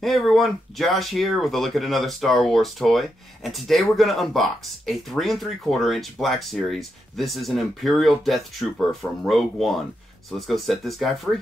Hey everyone, Josh here with a look at another Star Wars toy, and today we're going to unbox a 3 and 3 quarter inch Black Series. This is an Imperial Death Trooper from Rogue One. So let's go set this guy free.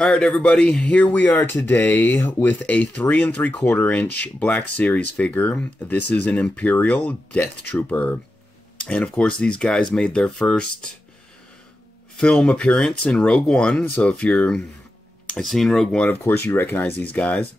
Alright everybody, here we are today with a 3 and 3 quarter inch Black Series figure. This is an Imperial Death Trooper. And of course these guys made their first film appearance in Rogue One, so if you're I've seen Rogue One, of course you recognize these guys.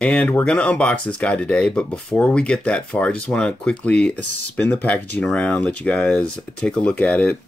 And we're going to unbox this guy today, but before we get that far, I just want to quickly spin the packaging around, let you guys take a look at it.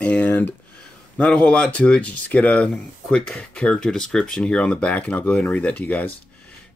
And not a whole lot to it, you just get a quick character description here on the back, and I'll go ahead and read that to you guys.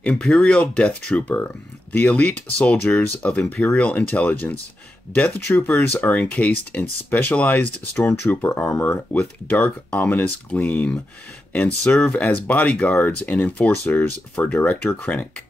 Imperial Death Trooper. The elite soldiers of Imperial intelligence Death Troopers are encased in specialized stormtrooper armor with dark, ominous gleam and serve as bodyguards and enforcers for Director Krennic.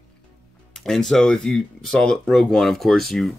And so, if you saw the Rogue One, of course, you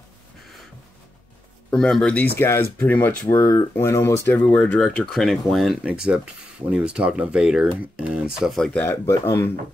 remember these guys pretty much were went almost everywhere Director Krennic went, except when he was talking to Vader and stuff like that. But um,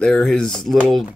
they're his little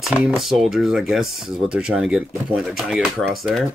team of soldiers, I guess, is what they're trying to get, the point they're trying to get across there.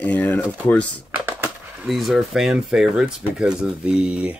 And, of course, these are fan favorites because of the,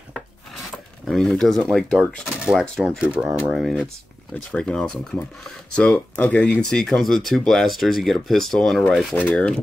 I mean, who doesn't like dark black stormtrooper armor? I mean, it's, it's freaking awesome. Come on. So, okay, you can see it comes with two blasters. You get a pistol and a rifle here.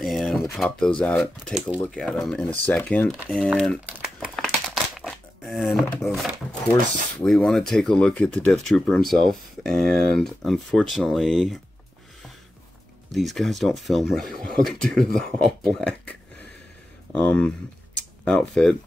And we'll pop those out, take a look at them in a second. And and of course, we want to take a look at the Death Trooper himself. And unfortunately, these guys don't film really well due to the all black um, outfit.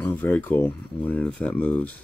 Oh, very cool. Wondering if that moves.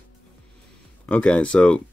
Okay, so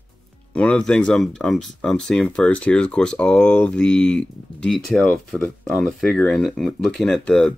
one of the things I'm I'm I'm seeing first here is, of course, all the detail for the on the figure and looking at the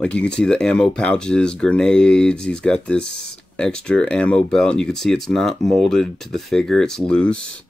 like you can see the ammo pouches, grenades. He's got this extra ammo belt, and you can see it's not molded to the figure. It's loose,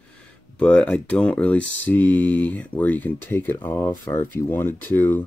but I don't really see where you can take it off, or if you wanted to.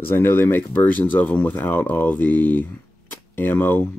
As I know they make versions of them without all the ammo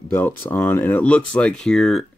belts on, and it looks like here,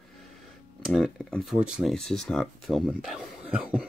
unfortunately, it's just not filming that well.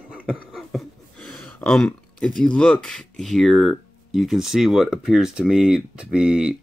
um, if you look here, you can see what appears to me to be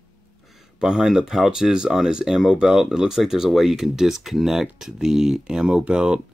behind the pouches on his ammo belt. It looks like there's a way you can disconnect the ammo belt.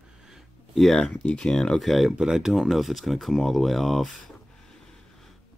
Yeah, you can. Okay, but I don't know if it's going to come all the way off.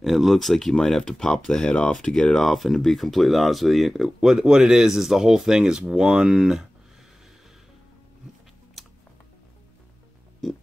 it looks like you might have to pop the head off to get it off. And to be completely honest with you, what what it is is the whole thing is one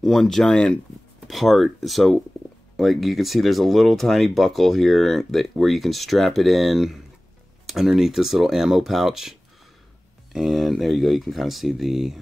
one giant part. So like you can see there's a little tiny buckle here that where you can strap it in underneath this little ammo pouch. And there you go you can kind of see the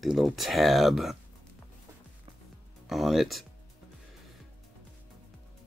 the little tab on it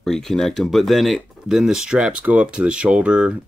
where you connect them but then it then the straps go up to the shoulder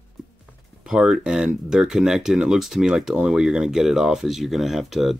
part and they're connected and it looks to me like the only way you're going to get it off is you're going to have to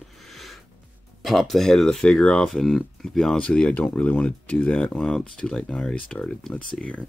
pop the head of the figure off, and to be honest with you, I don't really want to do that. Well, it's too late now. I already started. Let's see here.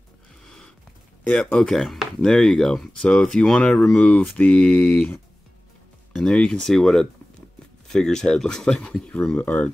Yep, okay. There you go. So if you want to remove the... And there you can see what a figure's head looks like when you remove... Or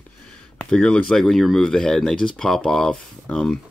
figure looks like when you remove the head, and they just pop off. Um,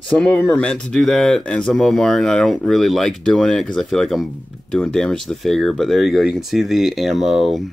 some of them are meant to do that, and some of them aren't. I don't really like doing it because I feel like I'm doing damage to the figure. But there you go. You can see the ammo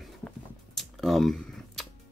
um,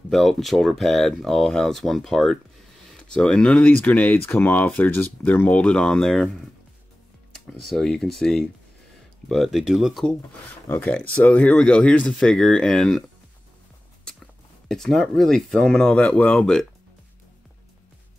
belt and shoulder pad all has one part. So, and none of these grenades come off. They're just, they're molded on there. So you can see, but they do look cool. Okay, so here we go. Here's the figure, and it's not really filming all that well, but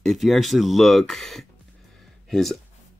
if you actually look, his,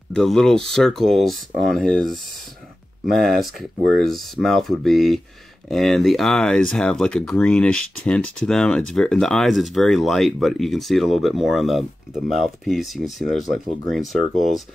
the little circles on his mask where his mouth would be and the eyes have like a greenish tint to them. It's very in the eyes it's very light, but you can see it a little bit more on the the mouthpiece. You can see there's like little green circles,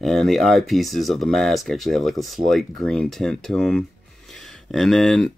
and the eye pieces of the mask actually have like a slight green tint to them. And then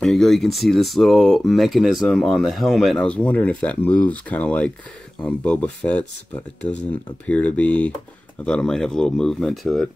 there you go. You can see this little mechanism on the helmet, and I was wondering if that moves kind of like on Boba Fett's, but it doesn't appear to be. I thought it might have a little movement to it.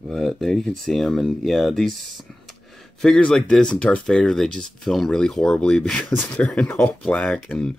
But there you can see them, and yeah, these figures like this and Darth Vader, they just film really horribly because they're in all black, and,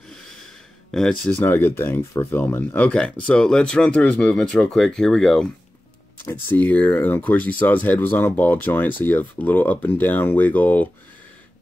it's just not a good thing for filming. Okay, so let's run through his movements real quick. Here we go. Let's see here, and of course you saw his head was on a ball joint, so you have a little up and down wiggle,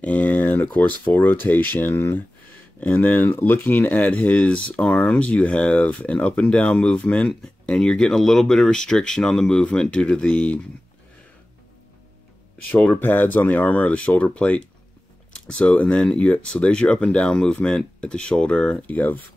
and of course full rotation. And then looking at his arms, you have an up and down movement, and you're getting a little bit of restriction on the movement due to the shoulder pads on the armor or the shoulder plate. So and then you so there's your up and down movement at the shoulder. You have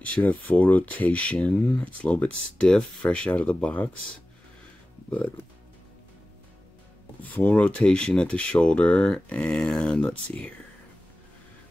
you should have full rotation. It's a little bit stiff, fresh out of the box, but full rotation at the shoulder. And let's see here.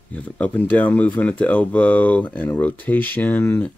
You have an up and down movement at the elbow and a rotation.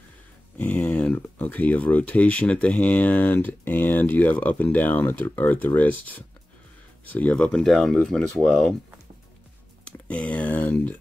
And okay, you have rotation at the hand and you have up and down at the or at the wrist. So you have up and down movement as well. And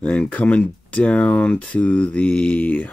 then coming down to the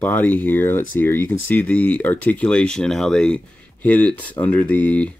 body here, let's see here. You can see the articulation and how they hit it under the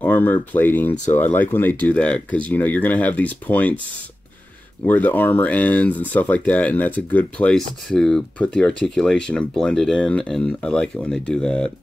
armor plating. So I like when they do that because you know you're gonna have these points where the armor ends and stuff like that, and that's a good place to put the articulation and blend it in. And I like it when they do that.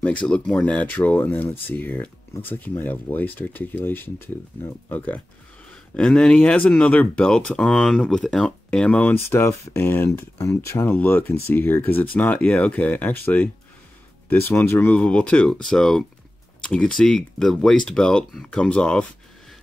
Makes it look more natural. And then let's see here. looks like he might have waist articulation too. No, okay. And then he has another belt on with ammo and stuff. And I'm trying to look and see here because it's not. Yeah, okay. Actually, this one's removable too. So you can see the waist belt comes off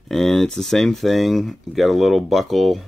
and it's the same thing. Got a little buckle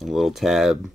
a little tab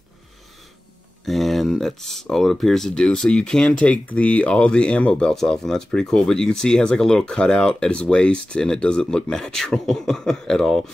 and that's all it appears to do. So you can take the all the ammo belts off and that's pretty cool. But you can see he has like a little cutout at his waist and it doesn't look natural at all.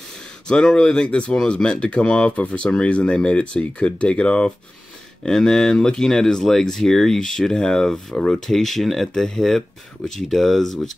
So I don't really think this one was meant to come off but for some reason they made it so you could take it off. And then looking at his legs here you should have a rotation at the hip which he does which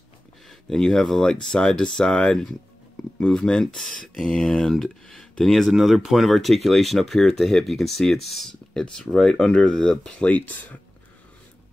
then you have a like side to side movement and then he has another point of articulation up here at the hip. You can see it's it's right under the plate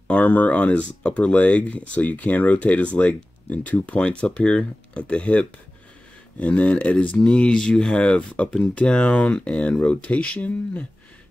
armor on his upper leg so you can rotate his leg in two points up here at the hip. And then at his knees you have up and down and rotation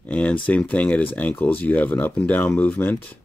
and same thing at his ankles. You have an up and down movement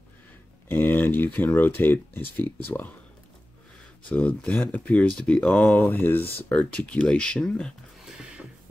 and you can rotate his feet as well so that appears to be all his articulation.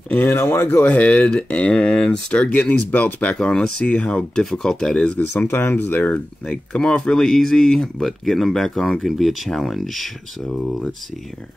And I want to go ahead and start getting these belts back on. Let's see how difficult that is, because sometimes they're they come off really easy, but getting them back on can be a challenge. So let's see here.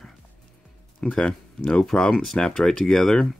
Okay, no problem. Snapped right together.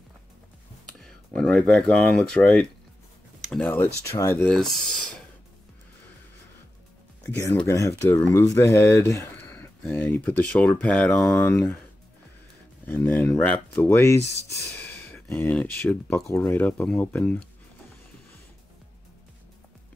Went right back on. Looks right. Now let's try this. Again, we're going to have to remove the head and you put the shoulder pad on and then wrap the waist and it should buckle right up I'm hoping.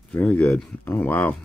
Very good. Oh wow.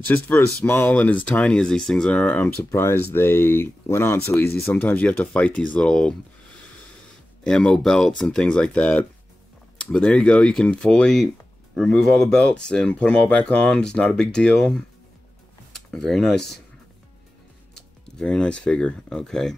Just for as small and as tiny as these things are I'm surprised they went on so easy. Sometimes you have to fight these little ammo belts and things like that. But there you go. You can fully remove all the belts and put them all back on. It's not a big deal. Very nice very nice figure. Okay.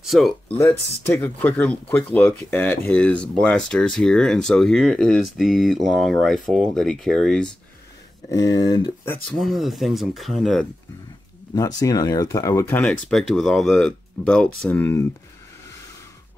So let's take a quicker quick look at his blasters here. And so here is the long rifle that he carries. And that's one of the things I'm kind of not seeing on here. I would kind of expect it with all the belts and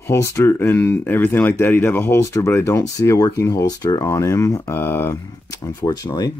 holster and everything like that. He'd have a holster, but I don't see a working holster on him, uh, unfortunately.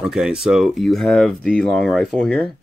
Okay, so you have the long rifle here.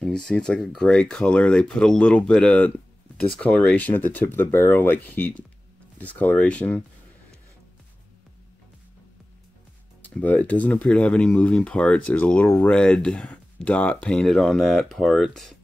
And you see it's like a gray color. They put a little bit of discoloration at the tip of the barrel, like heat discoloration. But it doesn't appear to have any moving parts. There's a little red dot painted on that part.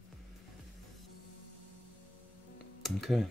Okay.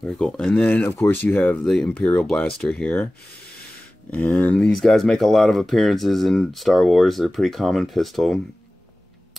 Very cool. And then, of course, you have the Imperial Blaster here. And these guys make a lot of appearances in Star Wars. They're a pretty common pistol.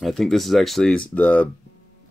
I think this is actually the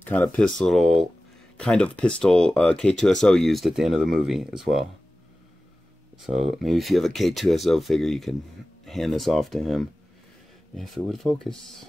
kind of pistol, kind of pistol uh, K2SO used at the end of the movie as well. So maybe if you have a K2SO figure, you can hand this off to him. If it would focus.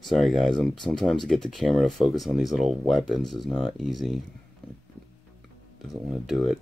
Sorry guys, I'm, sometimes to get the camera to focus on these little weapons is not easy. It doesn't want to do it.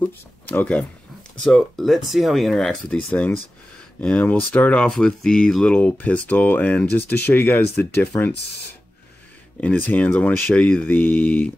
Oops. Okay. So let's see how he interacts with these things. And we'll start off with the little pistol. And just to show you guys the difference in his hands, I want to show you the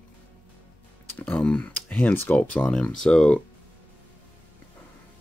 um, hand sculpts on him. So,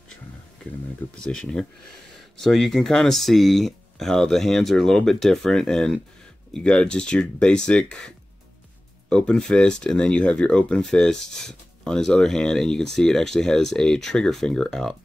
trying to get him in a good position here. So you can kind of see how the hands are a little bit different. And you got just your basic open fist. And then you have your open fist on his other hand. And you can see it actually has a trigger finger out.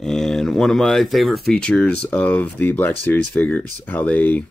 And one of my favorite features of the Black Series figures, how they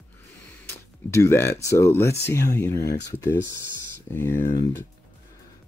do that. So let's see how he interacts with this. And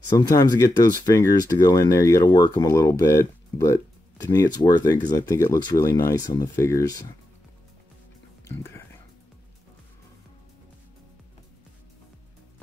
sometimes to get those fingers to go in there, you got to work them a little bit. But to me, it's worth it because I think it looks really nice on the figures. Okay.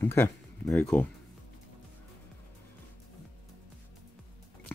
Okay, very cool.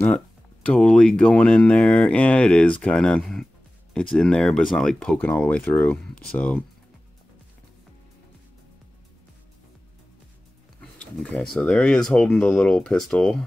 Not totally going in there. Yeah, it is kind of. It's in there, but it's not like poking all the way through. So. Okay, so there he is holding the little pistol.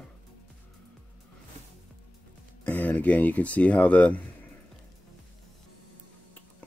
And again, you can see how the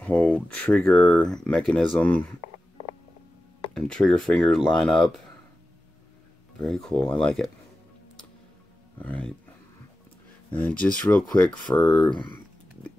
whole trigger mechanism and trigger finger line up. Very cool. I like it. All right. And just real quick for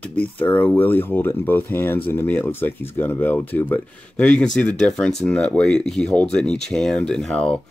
to be thorough, will he hold it in both hands? And to me, it looks like he's to be able to. But there you can see the difference in that way he holds it in each hand and how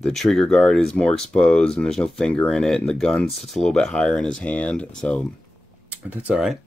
the trigger guard is more exposed and there's no finger in it. And the gun sits a little bit higher in his hand. So that's all right.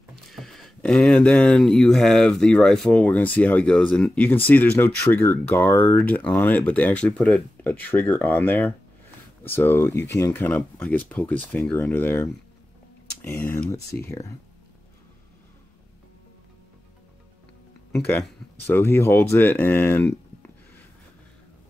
And then you have the rifle. We're going to see how he goes. And you can see there's no trigger guard on it, but they actually put a, a trigger on there. So you can kind of, I guess, poke his finger under there. And let's see here. Okay, so he holds it, and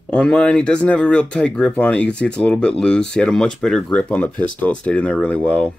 on mine, he doesn't have a real tight grip on it. You can see it's a little bit loose. He had a much better grip on the pistol. It stayed in there really well.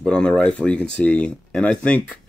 But on the rifle, you can see, and I think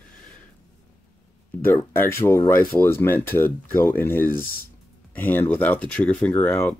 the actual rifle is meant to go in his hand without the trigger finger out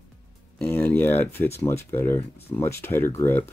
and yeah it fits much better it's much tighter grip.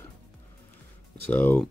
So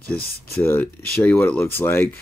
just to show you what it looks like.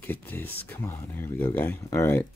Get this. Come on. Here we go guy. All right.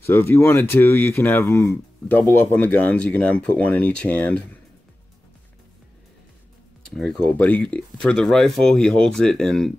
So if you wanted to you can have them double up on the guns. You can have them put one in each hand. Very cool. But he for the rifle he holds it in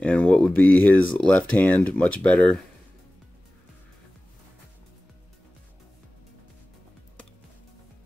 and what would be his left hand much better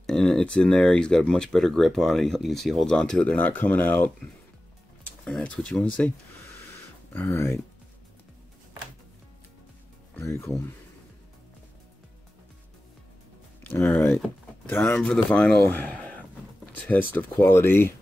and it's in there. He's got a much better grip on it. You can see he holds on to it. They're not coming out. And that's what you want to see. All right. Very cool. All right. Time for the final test of quality.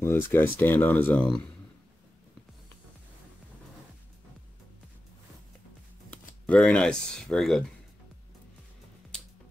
Will this guy stand on his own? Very nice. Very good.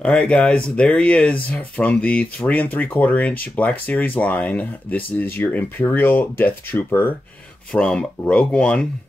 All right, guys, there he is from the three and three quarter inch Black Series line. This is your Imperial Death Trooper from Rogue One.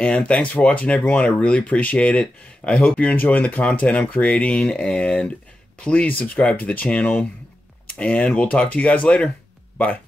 And thanks for watching, everyone. I really appreciate it. I hope you're enjoying the content I'm creating, and please subscribe to the channel. And we'll talk to you guys later. Bye.